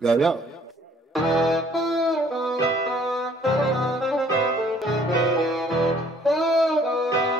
Yeah, yeah.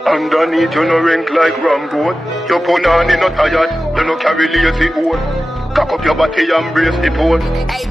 Underneath you no rank like Rambo. Your punani no tired, you no carry lazy old. Cock up your body and brace the pole.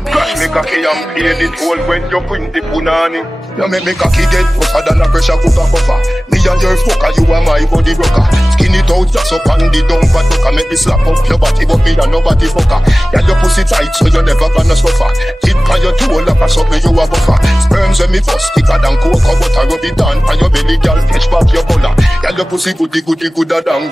Crash me cocky and pay the toll when you print the punani. You make me cocky get tougher than a pressure cooker cover. Me and your fucker, you are my body rocker. Skin it out just up on the dump and tucker. Make me slap up your body, but me and nobody fucker. Yeah, your pussy tight, so you never gonna suffer. Tip on your toe, like a something you a buffer. Sperms when me bust thicker than cocoa butter. Rub it on on your belly, girl, catch back your collar. Yeah, your pussy goody goody gooder than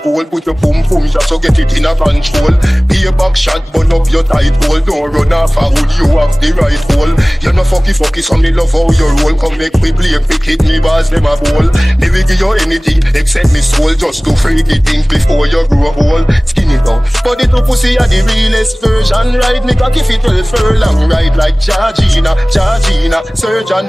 gold. Put your boom boom, just so get it in a control. Be a back shot, burn up your tight hole. Don't run off a hood, you have the right hole. You're no fucky fucky, so me love how you roll. Come make me play quick, hit me bars, them a bowl. Never give you anything except me soul. Just to freaky things before you grow old. Skinny down. Body to pussy are the realest version. Ride me cocky fit 12 furlong. Ride like Georgina, Georgina. Surgeon,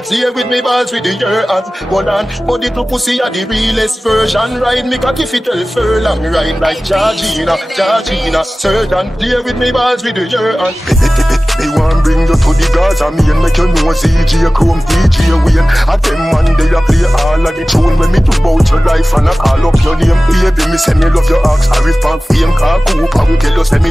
play with me balls with the your hand. Hold on. But Body to pussy are the realest version. Ride me cocky fit 12 furlong. Ride like Georgina, Georgina. Surgeon, play with me balls with the your hand. Me want bring you to the Gaza Me and make you know CJ Chrome DJ Wayne A them man they a play all of the tune When me talk about your life and I call up your name. Baby me say me love your axe. Harry Park fame Car Cooper we tell you say me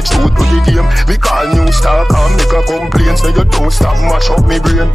true to the game. Me call new star come make a complaint. Say you don't stop mash up me brain.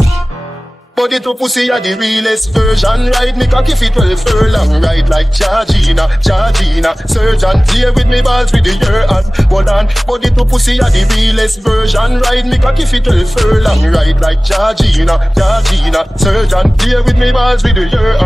Body to pussy are the realest version. Ride me cocky fit 12 furlong. Ride like Georgina, Georgina. Surgeon, play with me balls with the your hand Hold on, body to pussy are the realest version. Ride me cocky fit 12 furlong. Ride like Georgina, Georgina. Surgeon, play with me balls with the your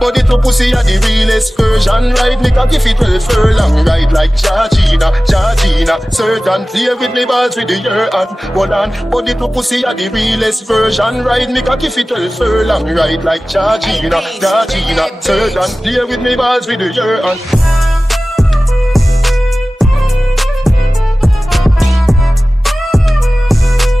hand Body to pussy are the realest version. Ride me cocky fit 12 furlong Ride like Georgina, Georgina. Surgeon, play with me balls with the your hand Hold on, body to pussy are the realest version. Ride me cocky fit 12 furlong Ride like Georgina, Georgina. Surgeon, play with me balls with the your hand